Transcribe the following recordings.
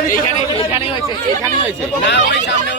হয়েছে হয়েছে। না ওই সামনে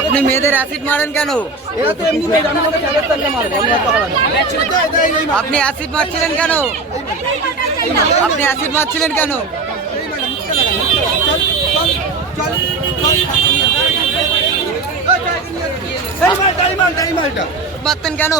আপনি মেয়েদের অ্যাসিড মারেন কেন? আপনি অ্যাসিড মারছিলেন কেন? আপনি অ্যাসিড মারছিলেন কেন? মারতেন কেন?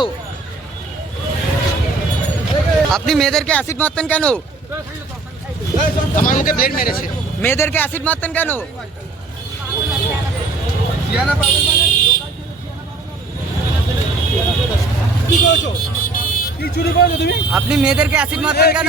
আপনি মেয়েদেরকে অ্যাসিড মারতেন কেন? আমার মুখে ব্লেড মেরেছে। মেয়েদেরকে অ্যাসিড মারতেন কেন? মানে? আপনি মেয়েদেরকে অ্যাসিড মারতেন কেন?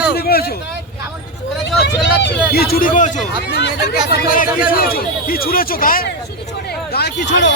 কি চুরি করেছ? আপনি মেয়েদেরকে অ্যাসিড মারতেন কেন? কি ছুঁড়েছো গায়ে? গায়ে কি ছুঁড়ো?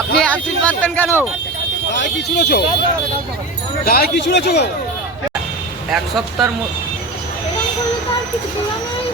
আপনি অ্যাসিড মারতেন কেন? গায়ে কি ছুঁড়েছো? গায়ে কি ছুঁড়েছো এক সপ্তাহের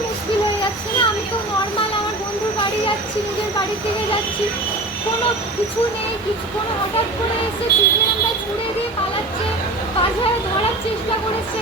মুশকিল হয়ে যাচ্ছে না আমি তো নর্মাল আমার বন্ধুর বাড়ি যাচ্ছি নিজের বাড়ি থেকে যাচ্ছি কোনো কিছু নেই কিছু কোনো হঠাৎ করে এসে আমরা ছুড়ে দিয়ে পালাচ্ছে বাজারে ধরার চেষ্টা করেছে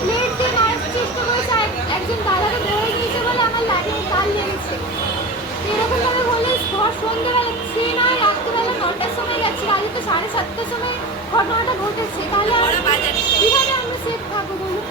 প্লেট দিয়ে মারার চেষ্টা করেছে একজন দাদাকে ধরে নিয়েছে বলে আমার লাগে তার লেগেছে এরকমভাবে বলে ঘর সন্ধ্যেবেলা নয় সময় সাড়ে সাতটার সময় ঘটনাটা ঘটেছে। তাহলে কীভাবে আমরা সেফ থাকব বলুন?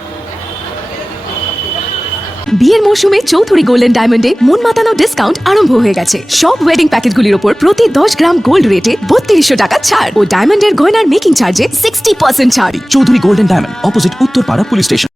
বিয়ের মৌসুমে চৌধুরী গোল্ডেন ডায়মন্ডে মন মাতানো ডিসকাউন্ট আরম্ভ হয়ে গেছে। সব ওয়েডিং প্যাকেজগুলির ওপর প্রতি দশ গ্রাম গোল্ড রেটে বত্রিশশো টাকা ছাড়। ও ডায়মন্ডের গয়নার মেকিং চার্জে সিক্সটি পার্সেন্ট ছাড়। Chowdhury golden diamond opposite Uttarpara police station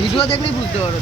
video দেখলেই বুঝতে পারো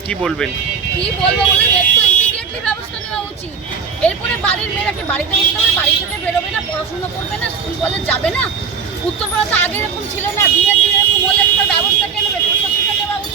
কি বলবেন? কি বলব এর তো ইমিডিয়েটলি ব্যবস্থা নেওয়া উচিত। এরপরে বাড়ির মেয়েরা কি বাড়িতে বসতে হবে বাড়ি থেকে বেরোবে না পড়াশোনা করবে না স্কুল কলেজ যাবে না? উত্তরপাড়া তো আগে এরকম ছিল না বিয়ে দিয়ে এরকম হলে একটা ব্যবস্থা কে নেবে? প্রশাসনকে নেওয়া উচিত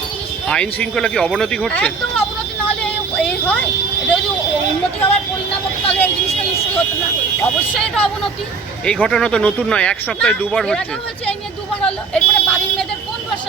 আইন শৃঙ্খলা কি অবনতি ঘটছে? একদম অবনতি না হলে এই- হয়। এটা যদি উন্নতি হওয়ার পরিণাম হতো তাহলে এই জিনিসটা নিশ্চয়ই হতো না। অবশ্যই এটা অবনতি। এই ঘটনা তো নতুন নয় এক সপ্তাহে দুবার হচ্ছে। হয়েছে এই নিয়ে দুবার হলো। এরপরে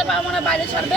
বাইরে ছাড়বে।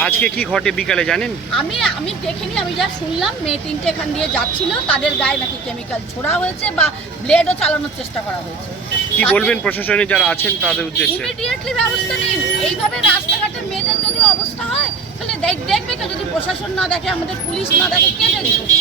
আজকে কি ঘটে বিকালে জানেন? আমি আমি দেখিনি আমি যা শুনলাম মেয়ে তিনটে এখান দিয়ে যাচ্ছিল তাদের গায়ে নাকি কেমিক্যাল ছোড়া হয়েছে বা ব্লেডও চালানোর চেষ্টা করা হয়েছে। কি বলবেন প্রশাসনে যারা আছেন তাদের উদ্দেশ্যে? ইমিডিয়েটলি ব্যবস্থা নিন। এইভাবে রাস্তাঘাটে মেয়েদের যদি অবস্থা হয় তাহলে দেখ- দেখবে কে যদি প্রশাসন না দেখে আমাদের পুলিশ না দেখে কে দেখবে?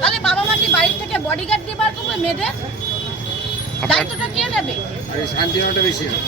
তাহলে বাবা মা কি বাড়ি থেকে বডিগার্ড দিয়ে বার করবে মেয়েদের? দায়িত্বটা কে নেবে?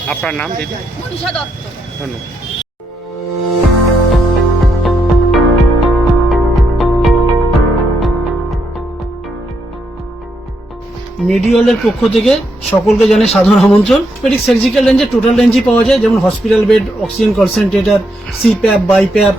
আপনার নাম দিদি? মনীষা দত্ত। ধন্যবাদ। মেডিওয়ালের পক্ষ থেকে সকলকে জানে সাধারণ আমন্ত্রণ। মেডিক সার্জিক্যাল রেঞ্জে টোটাল রেঞ্জই পাওয়া যায়, যেমন hospital bed oxygen concentrator CPAP BiPAP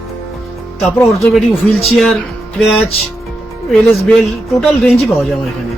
তারপর orthopaedic wheel chair crutch LS belt total রেঞ্জই পাওয়া যায় আমার এখানে।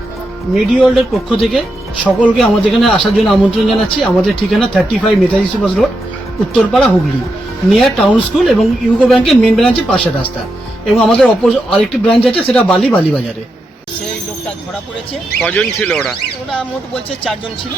মেডিওয়ার্ল্ডের পক্ষ থেকে সকলকে আমাদের এখানে আসার জন্য আমন্ত্রণ জানাচ্ছি। আমাদের ঠিকানা thirty five Netaji Subhash road Uttarpara Hooghly near town school এবং ইউকো ব্যাংকের মেন ব্রাঞ্চের পাশের রাস্তা। এবং আমাদের অপোজ আরেকটি ব্রাঞ্চ আছে সেটা বালি বালি বাজারে। সেই লোকটা ধরা পড়েছে। কজন ছিল ওরা? ওরা মোট বলছে চারজন ছিল।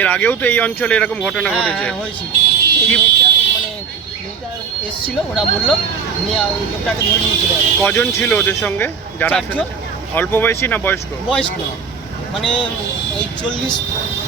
এর আগেও তো এই অঞ্চলে এরকম ঘটনা হ্যাঁ, ঘটেছে। হ্যাঁ, মেয়েটা মানে মেয়েটা এসছিল ওরা বলল নিয়ে ওই লোকটাকে ধরে নিয়ে চলে কজন ছিল ওদের সঙ্গে? যারা? অল্প বয়সী না বয়স্ক? বয়স্ক। না মানে ওই চল্লিশ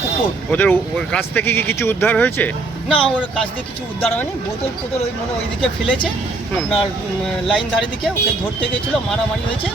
উপর। ওদের ওর কাছ থেকে কি কিছু উদ্ধার হয়েছে? না ওর কাছ দিয়ে কিছু উদ্ধার হয়নি। বোতল ফোতল ওই মনে ওই দিকে ফেলেছে। আপনার লাইন ধারে দিকে ওকে ধরতে গেছিল মারামারি হয়েছে।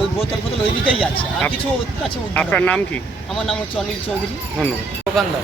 ওই বোতল ফোতল ওই দিকেই আছে আর কিছু ওর কাছে উদ্ধার আপনার নাম কি? আমার নাম হচ্ছে অনিল চৌধুরী। ধন্যবাদ। দোকানদার।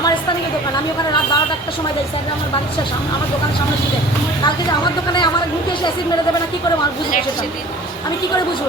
আমার স্থানীয় দোকান। আমি ওখানে রাত বারোটা একটা সময় যাই স্যার আমার বাড়ির সামনে আমার দোকানের সামনে ছিল কালকে যে আমার দোকানে আমার মুখে এসে অ্যাসিড মেরে দেবে না কি করে আমার বুঝব আমি কি করে বুঝব?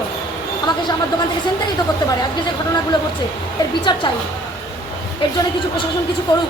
আমাকে আমার দোকান থেকে সেন্টারিত করতে পারে। আজকে যে ঘটনাগুলো ঘটছে, এর বিচার চাই। এর জন্য কিছু প্রশাসন কিছু করুক।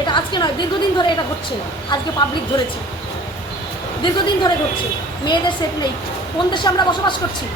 এটা আজকে নয়, দীর্ঘদিন ধরে এটা ঘটছে। আজকে পাবলিক ধরেছে। দীর্ঘদিন ধরে ঘটছে। মেয়েদের সেফ নেই। কোন দেশে আমরা বসবাস করছি?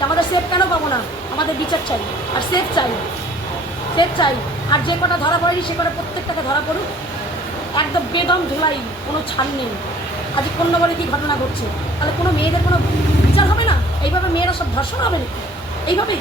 আমাদের সেফ কেন পাবো না? আমাদের বিচার চাই। আর সেফ চাই। সেফ চাই। আর যে কটা ধরা পড়েনি, সে কটা প্রত্যেকটাকে ধরা পড়ুক। একদম বেদম ধুলাই, কোনো ছাড় নেই। আজ কোন নগরে কি ঘটনা ঘটছে? তাহলে কোনো মেয়েদের কোনো বিচার হবে না? এইভাবে মেয়েরা সব ধর্ষণ হবে না এইভাবেই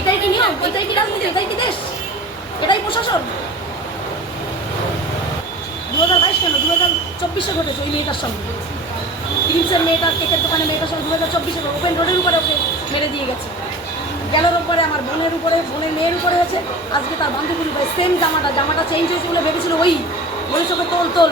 এটাই কি নিয়ম? এটাই কি রাজনীতি? এটাই কি দেশ? এটাই প্রশাসন? দু হাজার বাইশ কেন? দু হাজার চব্বিশে ঘটেছে ওই মেয়েটার সঙ্গে। ফিলিপসের মেয়েটার কেকের দোকানে মেয়েটার সঙ্গে দু হাজার চব্বিশে ওপেন রোডের উপরে ওকে মেরে দিয়ে গেছে। গেল উপরে আমার বোনের উপরে বোনের মেয়ের উপরে হয়েছে। আজকে তার বান্ধবীর উপরে সেম জামাটা জামাটা চেঞ্জ হয়েছে বলে ভেবেছিল ওই। বলেছে ওকে তোল তোল।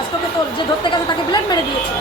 আজকে তোল। যে ধরতে গেছে তাকে ব্লেড মেরে দিয়েছে।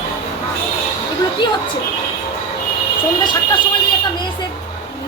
এগুলো কি হচ্ছে? সন্ধ্যে সাতটার সময় যদি একটা মেয়ে সে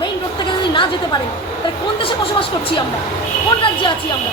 মেইন রোড থেকে যদি না যেতে পারে তাহলে কোন দেশে বসবাস করছি আমরা? কোন রাজ্যে আছি আমরা?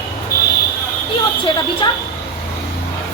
কি হচ্ছে এটা বিচার?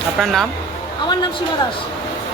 আপনার নাম? আমার নাম সীমা দাস।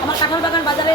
আমার কাঁঠাল বাগান বাজারে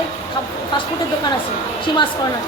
ফাস্টফুডের দোকান আছে সীমাস কর্নার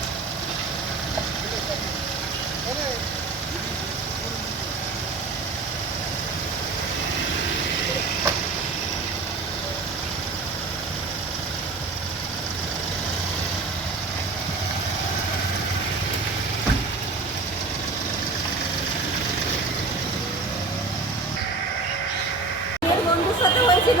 মেয়ের বন্ধুর সাথে হয়েছিল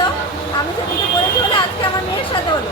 আমি সেদিনকে বলেছি বলে আজকে আমার মেয়ের সাথে হলো।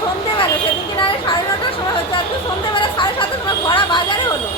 সন্ধেবেলা সেদিন কিনা সাড়ে নটার সময় হচ্ছে আজকে সন্ধেবেলা সাড়ে সাতটার সময় ভরা বাজারে হলো।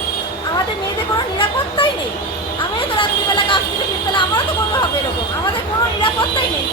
আমাদের মেয়েদের কোনো নিরাপত্তাই নেই। আমি তো রাত্রিবেলা কাজ থেকে ফিরবেলা আমারও তো করতে হবে এরকম। আমাদের কোনো নিরাপত্তাই নেই।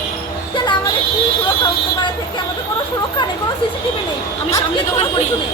তাহলে আমাদের কি সুরক্ষা উঠতে পারে থেকে? আমাদের কোনো সুরক্ষা নেই কোনো সিসিটিভি নেই। আমি সামনে দোকান করি। নেই।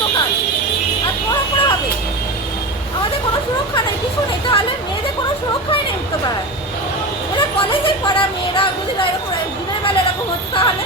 দোকান আর বড় করে হবে? আমাদের কোনো সুরক্ষা নেই কিছু নেই। তাহলে মেয়েদের কোনো সুরক্ষাই নেই উঠতে পারায় কলেজে পড়া মেয়েরা যদি না এরকম দিনের বেলা এরকম হতো তাহলে?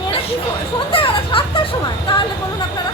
মেয়েরা কি সন্ধ্যাবেলা সাতটার সময়? তাহলে বলুন আপনারা।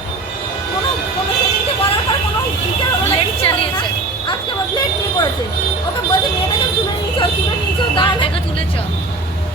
কোনো কোনো সেদিনকে বলার পর কোনো টিচার হলো না। চালিয়েছে। আজকে আবার ব্লেড নিয়ে পড়েছে। ওকে বলছে মেয়েটাকে তুলে নিয়ে চল তুলে নিয়ে চল তাহলে চল।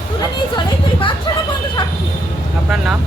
তুলে নিয়ে চল। এই তুই বাচ্চাটা পর্যন্ত সাক্ষী। আপনার নাম?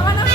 আমার নাম